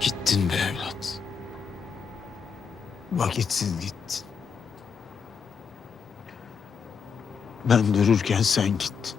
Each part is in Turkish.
Gittin be evlat. Vakitsiz gittin. Ben dururken sen gittin.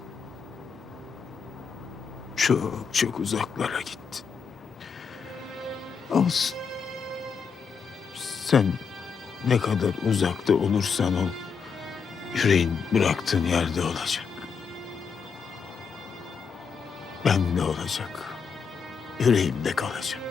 Çok çok uzaklara gittin. Olsun. Sen ne kadar uzakta olursan ol, yüreğin bıraktığın yerde olacak. Ben de olacak. Yüreğimde kalacak.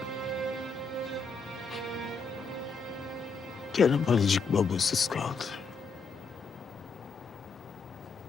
Kerem Halicik babasız kaldı.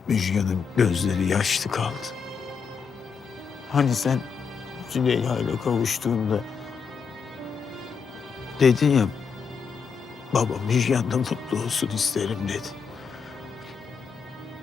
Müjgan'ın gözleri yaşlı kaldı. Hani sen Züleyha ile kavuştuğunda dedin ya baba Müjgan da mutlu olsun isterim dedi.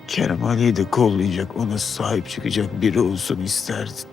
Kerem Ali'yi de kollayacak, ona sahip çıkacak biri olsun isterdin.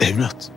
Evlat.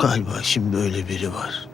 Galiba şimdi öyle biri var.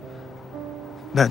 Ben,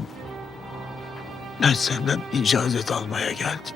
ben senden icazet almaya geldim.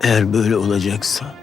Eğer böyle olacaksa,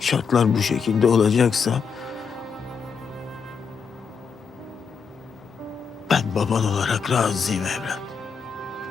şartlar bu şekilde olacaksa, ben baban olarak razıyım evlat.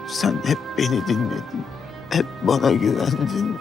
Sen hep beni dinledin, hep bana güvendin,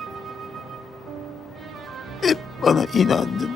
hep bana inandın.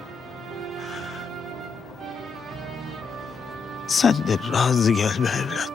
Sen de razı gel be evlat.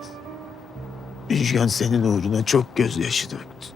Müjgan senin uğruna çok gözyaşı döktü.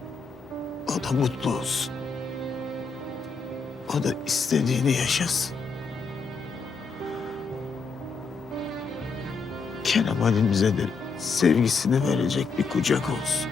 O da mutlu olsun. O da istediğini yaşasın. Kerem halimize de sevgisini verecek bir kucak olsun.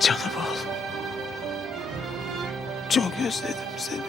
Canım oğlum. Çok özledim seni.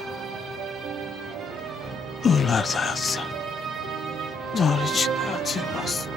Nurlarda yatsan. Nur içinde yatılmaz.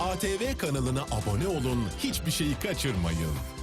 ATV kanalına abone olun, hiçbir şeyi kaçırmayın.